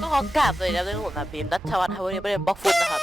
ก็ขอกราบเลยนะด้วยผมนะบีมรัชวัฒน์ทาวเวอร์เบรนบล็อกฟุตนะครับ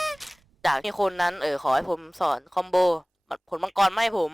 จากที่คนนั้นเออขอให้ผมสอนคอมโบผลมังกรไม่ให้ผม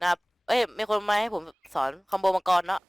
นะครับเอ้ยมีคนมาให้ผมสอนคอมโบมังกรเนาะ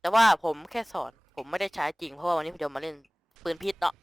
แต่ว่าผมแค่สอนผมไม่ได้ใช้จริงเพราะว่าวันนี้ผมจะมาเล่นปืนพิษเนาะ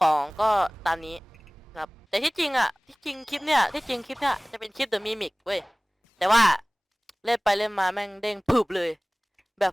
ของก็ตามนี้นะครับ แต่ที่จริงอะที่จริงคลิปเนี่ยที่จริงคลิปเนี่ยจะเป็นคลิปเดอะมิมิกเว้ยแต่ว่าเล่นไปเล่นมาแม่งเด้งพึบเลย แบบ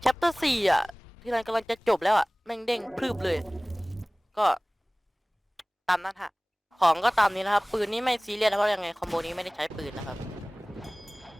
แชปเตอร์สี่อะที่มันกำลังจะจบแล้วอะ ม่งเด้งพรึบเลย ก็ตามนั้นฮะ ของก็ตามนี้นะครับ ปืนนี่ไม่ซีเรียสนะเพราะยังไงคอมโบนี้ไม่ได้ใช้ปืนนะครับ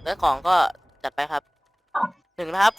แล้วของก็จัดไปครับหนึ่งนะครับ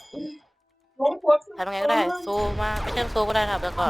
ทำยังไงก็ได้โซมาไม่ใช่โซก็ได้นะครับแล้วก็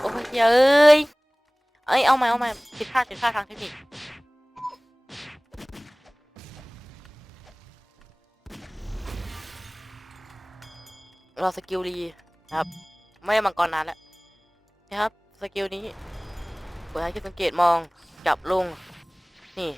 โอ้ยเอ้ยเอ้ยเอาใหม่เอาใหม่ผิดพลาดผิดพลาดทางเทคนิคเราสกิลดีนะครับ ไม่ได้มังกรนานแล้วนะครับสกิลนี้กดให้คิดสังเกตมองจับลง นี่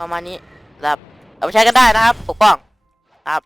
ประมาณนี้ครับเอาไปใช้กันได้นะครับปกป้องครับ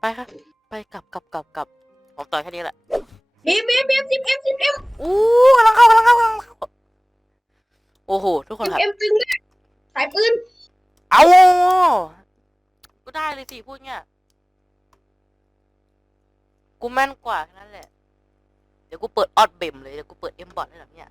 ไปครับ ไปกลับกลับกลับกลับผมต่อยแค่นี้แหละบีมบีมบีมสิบเอ็มสิบเอ็มอู้กำลังเข้ากำลังเข้ากำลังเข้าโอ้โหทุกคนสิบครับ เอ็มตึงเลยสายปืนเอาก็ได้เลยสิพูดเงี้ย กูแม่นกว่าแค่นั้นแหละ เดี๋ยวกูเปิดออดเบมเลยเดี๋ยวกูเปิดเอ็มบอทให้แบบเนี้ย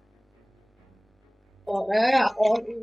ออกแล้วอะออกอู้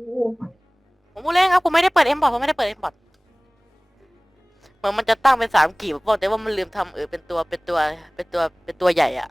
ผมพูดเล่นครับกูไม่ได้เปิดเอ็มบอทผมไม่ได้เปิดเอ็มบอทเหมือนมันจะตั้งเป็นสามกีบบอกแต่ว่ามันลืมทำเออเป็นตัวเป็นตัวเป็นตัวเป็นตัวใหญ่อะ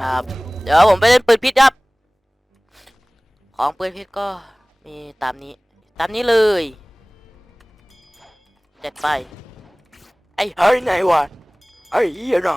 ครับ เดี๋ยวผมไปเล่นปืนพิษครับ ของปืนพิษก็มีตามนี้ ตามนี้เลยเด็ดไปไอ้เฮ้ยไหนวะไอ้เหี้ยไหน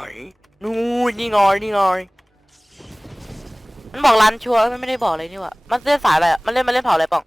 นู่นนี่งอยนี่งอยมันบอกรันชัวร์มันไม่ได้บอกเลยนี่หวะมันเล่นสายอะไรอะมันเล่นมันเล่นเผาอะไรป่อง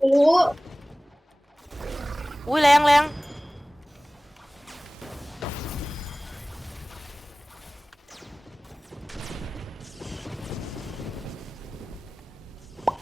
โอ้อุ้ยแรงแรง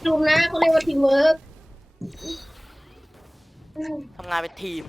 ดูนะเขาเรียกว่าทีมเวิร์กทำงานเป็นทีม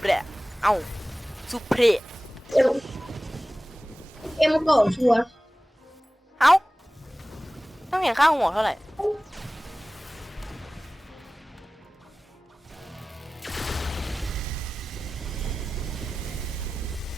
แบะเอ้าสุเพรเอ็มเอ็มก่อชัวร์เอ้าต้องเห็นค่าหัวเท่าไหร่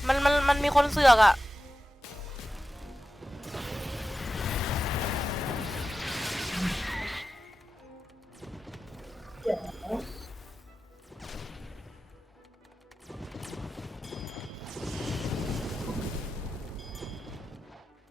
มันมันมันมีคนเสือกอะ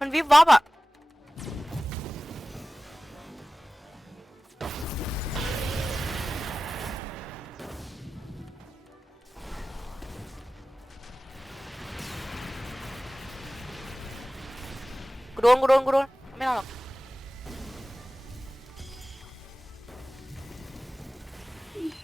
มันวิบวับอะกูโดนกูโดนกูโดนไม่เอาหรอก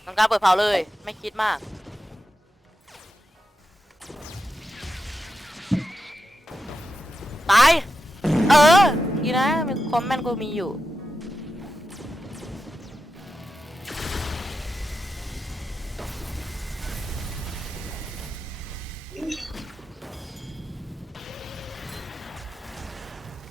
น้องการเปิดเผาเลย ไม่คิดมาก ตาย เออดีนะมีความแม่นกูมีอยู่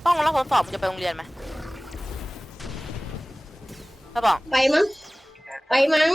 ต้องรับผลสอบมึงจะไปโรงเรียนไหมถ้าบอกไปมั้ง ไปมั้ง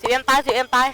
สิเอ็มตายสิเอ็มตาย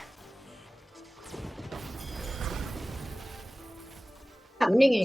ถามได้ไง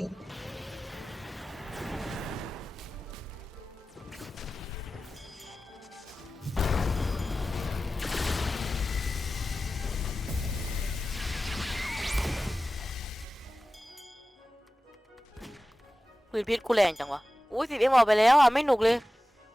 ปืนพิษกูแรงจังวะ อู้สิเอ็มออกไปแล้วอะ ไม่หนุกเลย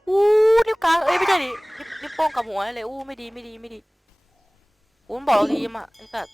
อู้นิ้วกลาง เอ้ยไม่ใช่ดิ นิ้วนิ้วโป้งกับหัวเลย อู้ไม่ดีไม่ดีไม่ดี อู้มันบอกเราทีมอะไอ้สัส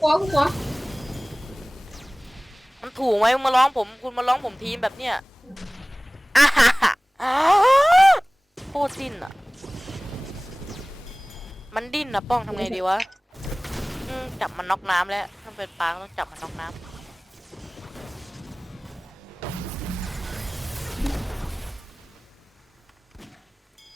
ขวาขวา มันถูกไหมมึงมาร้องผม คุณมาร้องผมทีมแบบเนี้ยอ่าฮ่าฮ่าอ้าโคตรดิ้นอะ มันดิ้นนะป้องทำไงดีวะอืมจับมันน็อกน้ำแล้วถ้าเป็นปลาก็ต้องจับมันน็อกน้ำ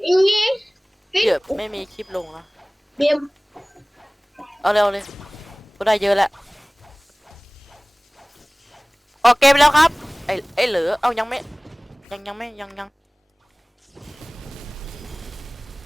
อย่างงี้เดี๋ยวไม่มีคลิปลงแล้วเบียมเอาเร็วเลยกูได้เยอะแล้ว ออกเกมแล้วครับไอ้ไอ้เหลือเอายังไม่ยังยังไม่ยังยัง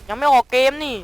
ยังไม่ออกเกมนี่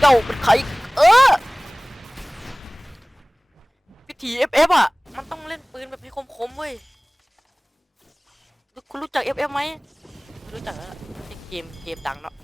เจ้าเป็นใครเออพิธี FF อะมันต้องเล่นปืนแบบให้คมๆเว้ยคุณรู้จัก FF ไหมไม่รู้จักแล้วล่ะไอ้เกมเกมดังเนาะ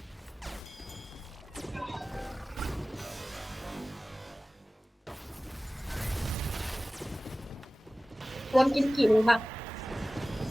วรกินกี่มึงบ้าง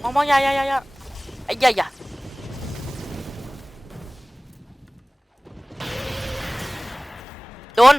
มองมองอยาอยาอยาอยาไอ้ยาอยาโดน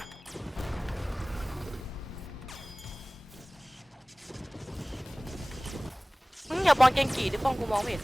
มึงอย่ามองเกงกี่ดิป้องกูมองไม่เห็น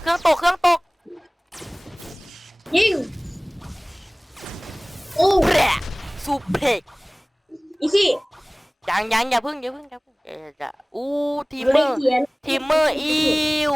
เครื่องตกเครื่องตกยิงโอ้แปะสูเพล็กอีซี่ ยังยังอย่าพึ่งอย่าพึ่งอย่าพึ่งเอ๊ะจะอู้ทีมไม่เมได้อร์เขียนทีมเมอร์อิว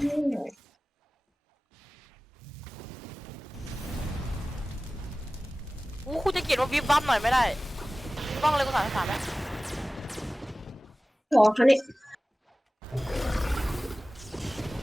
อืมอู้คุณจะเขียนว่าวิบวับหน่อยไม่ได้ต้องเลยกูสอนภาษาไหมขอเขาเนี่ย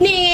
นี่ไง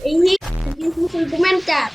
ไอ้นี่กินกูคือกูแม่นจัด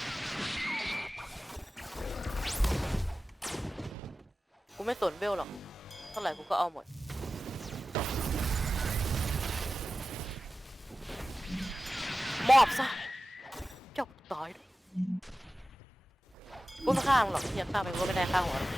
กูไม่สนเบลหรอกเท่าไหร่กูก็เอาหมด มอบซะเจ้าตายด้วยกูไม่ฆ่ามึงหรอกเฮียฆ่าไปกูไม่ได้ฆ่าหัวหรอก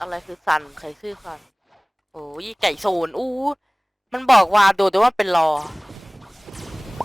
อะไรคือซันใครคือซันโอ้ยไก่โซนอู้มันบอกว่าโดดแต่ว่าเป็นรอ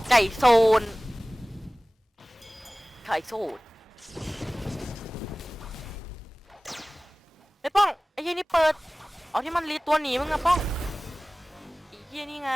ไก่โซนไก่โซน ไอ้ป้องไอ้เหี้ยนี่เปิด เอาที่มันรีตัวหนีมึงอะป้องไอ้เหี้ยนี่ไง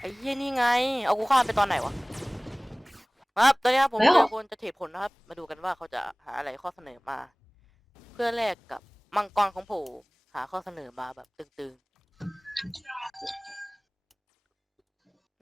ไอ้เหี้ยนี่ไง เอากูข้ามไปตอนไหนวะ ครับตอนนี้ครับผมเจอคนจะเทรดผลนะครับ มาดูกันว่าเขาจะหาอะไรข้อเสนอมา เพื่อแลกกับมังกรของผมหาข้อเสนอมาแบบตึง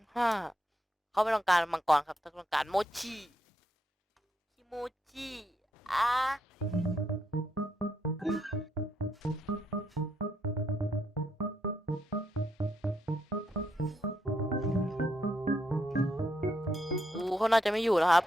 ๆห้าเขาไม่ต้องการมังกรครับเขาต้องการโมชิคิโมจิ อูเขาน่าจะไม่อยู่แล้วครับ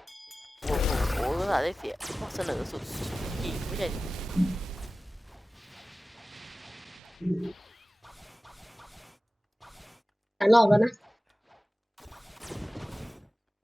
โอ้โหโอ้โหภาษาห์ได้เสียข้อเสนอสุดกี่ไม่ใช่สารหลอกแล้วนะ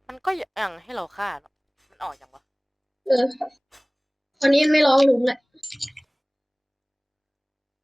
มันก็ยังให้เราฆ่าเนอะมันออกอย่างวะเออตอนนี้ไม่ร้องลุงแหละ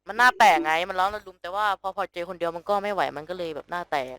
มันหน้าแตกไง มันร้องระดุมแต่ว่าพอพอเจอคนเดียวมันก็ไม่ไหวมันก็เลยแบบหน้าแตก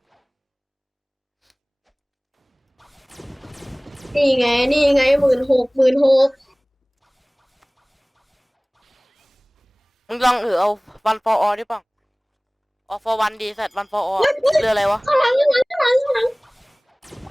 นี่ไง นี่ไงหมื่นหกหมื่นหกมึงลองเออเอาวันฟอร์อดิป่องออฟอร์วันดีสัตว์วันฟอร์อเรืออะไรวะข้างหลังข้างหลังข้างหลังข้างหลัง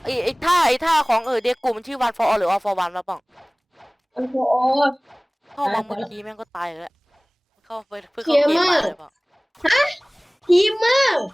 ไอไอท่าไอท่าของเออเด็กกลุ่มนชื่อวันฟอร์หรือออฟอร์วันวะป่องอันพอเข้ามาเมื่อกี้แม่งก็ตายเลยแหละเข้าไปเพิ่งเหี้เข้ายเกมมากมาเลยป่องทีมเมอร์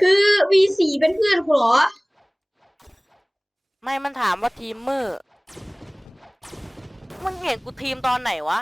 คือ V4 เป็นเพื่อนกูเหรอ ไม่มันถามว่าทีมเมอร์มึงเห็นกูทีมตอนไหนวะ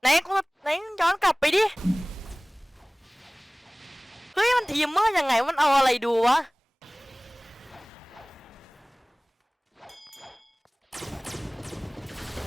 ไหนกูไหนย้อนกลับไปดิ เฮ้ย มันทีมเมอร์ยังไงมันเอาอะไรดูวะ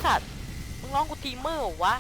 สัตว์มึงร้องกูทีมเมอร์เหรอวะ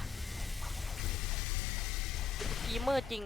ทีมเมอร์จริง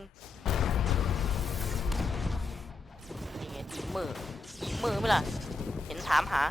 นี่ไงผีมือผีมือไหมล่ะ ห็นถามหา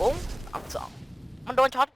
กุ้งอักสองมันโดนช็อต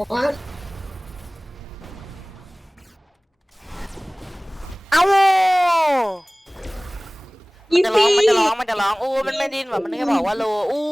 อเอ้าอีมันจะร้อซี่งมันจะร้องมันจะร้องอู้มันไม่ดิ้นแบบมันแค่บอกว่าโลอู้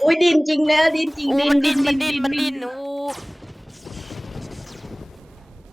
โอ้ยดินจริงแล้วดินจริงอู้ดิมันนดิ้นมันดิ้นมันดิ้นอู้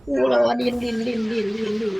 กูแล้วว่าดินดินดินดินดินดิน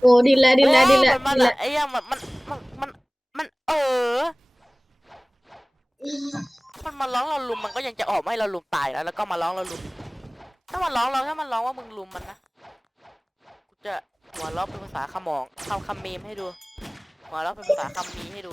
โอ้ดินแล้วดินแล้วดินแล้วมันดินมันแล้วไอ้เหี้ยังมันมันมันมันมันเออ มันมาร้องเราลุมมันก็ยังจะออกมาให้เราลุมตายแล้วแล้วก็มาร้องเราลุม ถ้ามันร้องเราถ้ามันร้องว่ามึงลุมมันนะกูจะหัวเราะเป็นภาษาขมองคำคำมีมให้ดู หัวเราะเป็นภาษาคำมีให้ดู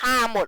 ฆ่าหมด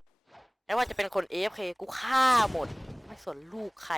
ไม่ว่าจะเป็นคน AFK กูฆ่าหมด ไม่สนลูกใคร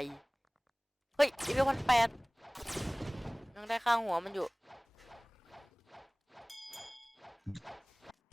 เฮ้ยอีเวลพันแปดยังได้ข้างหัวมันอยู่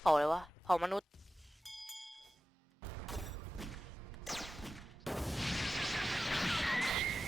เผาเลยวะเผามนุษย์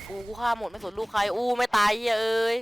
กูกูฆ่าหมดไม่สนลูกใคร อู้ไม่ตายเหี้ยเอ้ย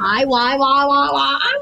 วายวายวายวายวาย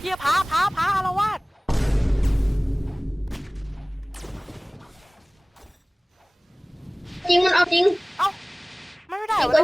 เหี้ยพาพาพาอาร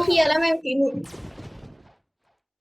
ไม่ได้ไอ้วะก็เฮียแล้วแม่งกิน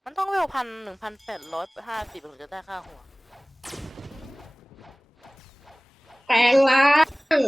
มันต้องเวลพันหนึ่งพันแปดร้อยห้าสิบถึงจะได้ค่าหัว แปลงร่าง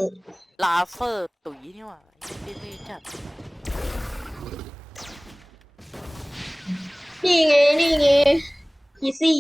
ลาเซอร์ตุ๋ยนี่หว่าดีดีจัดนี่ไง นี่ไงอีซี่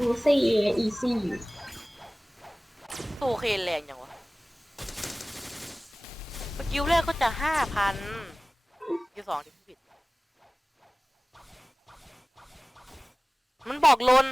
อีซี่อีซี่โอเคแรงจังวะสกิลแรกก็จะห้าพันสกิลสองที่ผิด มันบอกลน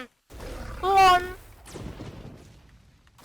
ลน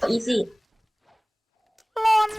อีซี่ลน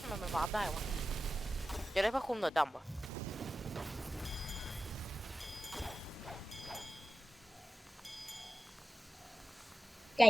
ทำไมมันวาร์ปได้วะจะได้ผ้าคลุมหนวดดำวะ ไก่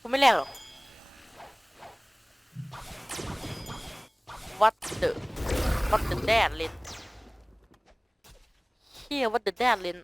กูไม่แลกหรอก What the What the dad เลนเฮีย What the dad เลน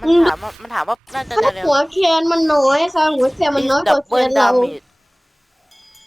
มันถามว่ามันถามว่าน่าจะถ้าได้หัวแคนมันน้อยค่ะหัวแคนมันน้อยกว่าแคนเรา damage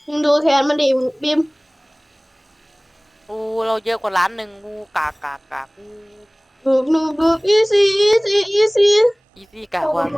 มึงดูแคนมันดิบิมอูเราเยอะกว่าล้านหนึ่งอูกากกาก กากอูดูดูดูอีซี่อีซี่อีซี่อีซี่กากวาโน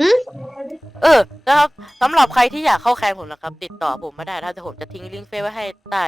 หืมเออนะครับสำหรับใครที่อยากเข้าแคนผมนะครับ ติดต่อผมมาได้นะครับแต่ผมจะทิ้งลิงก์เฟซไว้ให้ใต้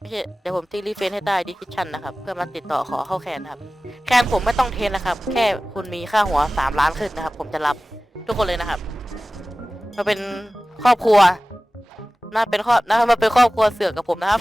ไม่ใช่เดี๋ยวผมทิ้งลิงก์เฟซให้ใต้ดีคิชั่นนะครับ เพื่อมาติดต่อขอเข้าแคนนะครับ แคนผมไม่ต้องเทรนนะครับ แค่คุณมีค่าหัวสามล้านขึ้นนะครับ ผมจะรับทุกคนเลยนะครับมาเป็นครอบครัวน่าเป็นครอบน่ามาเป็นครอบครัวเสือกกับผมนะครับ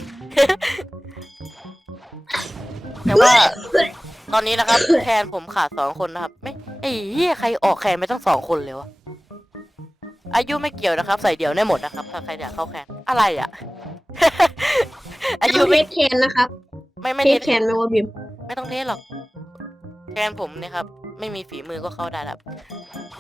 แต่ว่าตอนนี้นะครับแคนผมขาดสองคนนะครับ ไม่ไอ้เหี้ยใครออกแคนไม่ต้องสองคนเลยวะอายุไม่เกี่ยวนะครับ ใส่เดี่ยวได้หมดนะครับถ้าใครอยากเข้าแคนอะไรอะ อายุเทไม่สแคนนะครับไม่ไม่เทเทสสแคนไหมว่าบิมไม่ต้องเทสหรอกแคนผมเนี่ยครับ ไม่มีฝีมือก็เข้าได้ครับ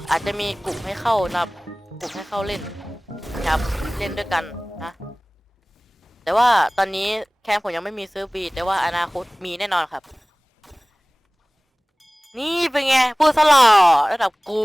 อาจจะมีกลุ่มให้เข้านะครับ กลุ่มให้เข้าเล่นนะครับ เล่นด้วยกันนะ แต่ว่าตอนนี้แคนผมยังไม่มีซื้อบีแต่ว่าอนาคตมีแน่นอนครับ นี่เป็นไงพูดสลอระดับกู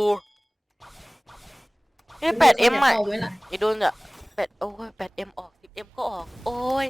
นี่แปดเอ็มอะาไว้ล่ะไอ้โดนอะแปดโอ้ยแปดเอ็มออกสิบเอ็มก็ออก โอ้ย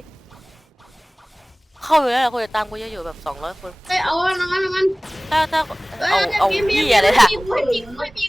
เข้าอยู่แล้วคนจะตามกูเยอะอยู่แบบสองร้อยคนเอ้ยเอาอันนั้นอันนั้นถ้าถ้าเอ้ยเอาเอาพี่พี่พี่อะไรล่ะพี่พี่พี่พี่พี่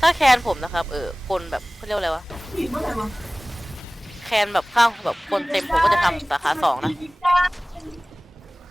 ถ้าแคนผมนะครับ เออคนแบบเขาเรียกว่าอะไรวะ แคนแบบข้างแบบคนเต็มผมก็จะทำสาขาสองนะ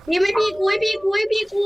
พี่ไม่พี่กูให้พี่กูให้พี่กู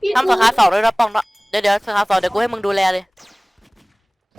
พี่กูทำสาขาสองด้วยนะปองเนาะเดี๋ยวเดี๋ยวสาขาสองเดี๋ยวกูให้มึงดูแลเลย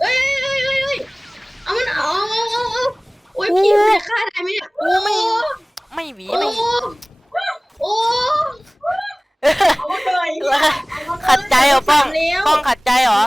เอ้ยเอ้ยเอ้ยเอ้ยเอามันเอาเอาเอาเอาโอ้ยพี่มันจะฆ่าได้ไหมเนี่ยโอ้ไม่ไม่หวีโอ้ไม่โอ้ขัดใจเหรอป้องแล้วป้องขัดใจเหรอ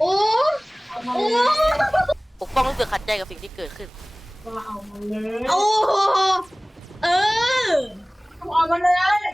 โอ้โอ้ปกป้องรู้สึกขัดใจกับสิ่งที่เกิดขึ้น โอ้โหเออเอามาเลย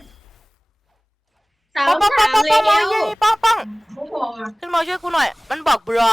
สามป้องป้องป้สาองมป้องแล้ป้องวป้องป้องเขาบอกอะขึ้นมาช่วยกูหน่อย มันบอกบรอ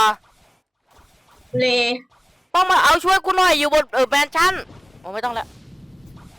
เลป้องมาเอาช่วยกูหน่อยอยู่บนเออแมนชั่นโอ้ไม่ต้องแล้ว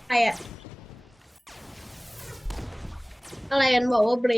ใครอะอะไรกันบอกว่าเบร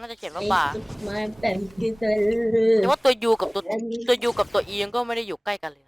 น่าจะเขียนว่าบาร์มาแต่งกิเตอแต่ว่าตัวยูกับตัวตัวยูกับตัวอียังก็ไม่ได้อยู่ใกล้กันเลย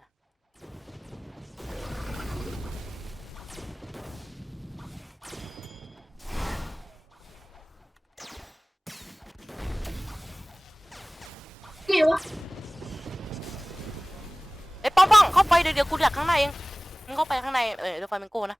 นะ ไงวะเอ้ยป้องป้องเข้าไปเดี๋ยวเดี๋ยวกูดักข้างในเองมึงเข้าไปข้างในเออเดี๋ยวไฟมันโก้นะ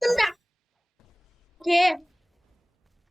มันดักโอเค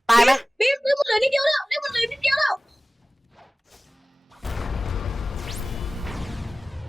ตายไหมบีมบีมมันเหลือนิดเดียวแล้วบีมมันเหลือนิดเดียวแล้ว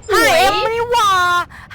สห้าวยเอ็มนี่หว่า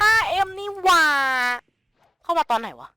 ห้าเอ็มนี่หว่าเข้ามาตอนไหนวะ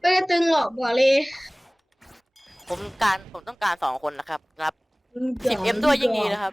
ไม่ได้ตึงหรอกบอกเลย ผมการผมต้องการสองคนนะครับรับสิบเอ็มด้วยยิ่งดีนะครับ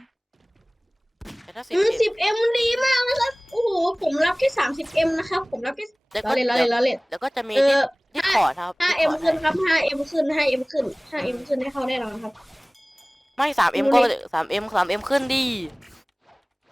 แต่ถ้าสิบอืมเอ็มสิบเอ็มมันดีมากนะครับโอ้โหผมรับแค่สามสิบเอ็มนะครับ ผมรับแค่แล้วล้ก็อเล่นล้อเล่นล้อเล่นแล้วก็จะมีเออที่ขอร์ดครับห้าที่เอ็มขอร์ดขึ้นครับห้าเอ็มขึ้นห้าเอ็มขึ้นห้าเอ็มขึ้นให้เขาแน่นอนครับ ไม่สามเอ็มดูก็ดิสามเอ็มสามเอ็มขึ้นดี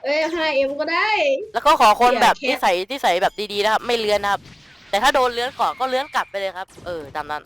เอ้ยห้าเอ็มก็ได้ แล้วก็ขอคนอย่าแบบแค่ที่ใส่ที่ใส่แบบดีๆนะครับ ไม่เลื้อนนะครับ แต่ถ้าโดนเลื้อนก่อนก็เลื้อนกลับไปเลยครับ เออตามนั้น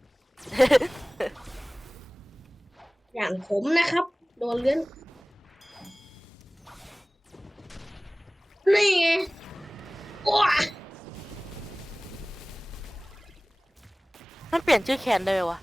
อย่างผมนะครับ โดนเลื่อนนี่ไงว้ามันเปลี่ยนชื่อแคนได้ไหมวะ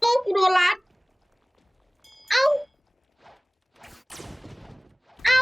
โอ้กูโดนรัด เอ้า เอ้า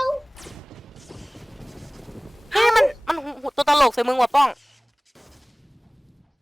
เฮ้ยมันมันหูหูตัวตลกใส่มึงว่ะป้อง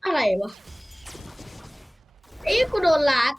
อะไรวะเอ้ยกูโดนรัด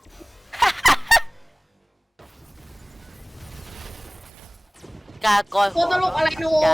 กากอยตัวตลกอะไรโน้ใจ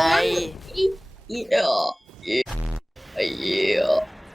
อีอีเอออีไอ้เหี้ย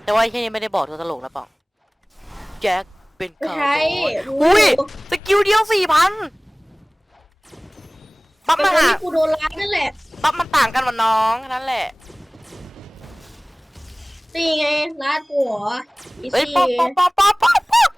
แต่ว่าไอ้แค่นี้ไม่ได้บอกตัวตลกนะป้องแจ็คเป็นไม่คาวใช่บอยอุ้ยสกิลเดียวสี่พันปั๊บเป็นมาคนหาที่กูโดนรัดนั่นแหละปั๊บมันต่างกันวะน้องแค่นั้นแหละนี่ไงรัดกูเหรออีเฮ้ยซี่ป้องป้องป้องป้องป้องป้อง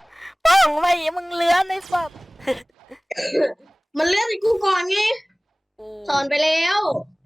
ป้องไม่มึงเลื้อนในสัตว์มันเลื่อนให้กูก่อนไง สอนไปแล้ว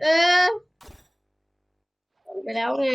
เออ สอนไปแล้วไง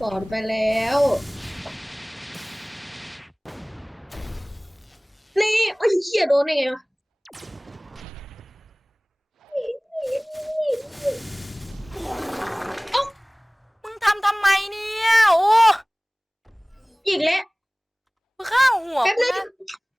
สอนไปแล้ว นี่โอ้ยเหี้ยโดนได้ไงวะมึงทำทำไมเนี่ย โอ้อีกแล้วมึงข้าวหัวแป๊บกูนึงนะ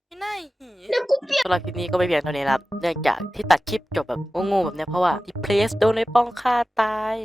ไม่น่าหีเดี๋ยวกูเปลี่ยนสำหรับคลิปนี้ก็ไม่เพียงเท่านี้นะครับเนื่องจากที่ตัดคลิปจบแบบโง่ๆแบบเนี้ยเพราะว่าที่เพลสโดนในป้องฆ่าตาย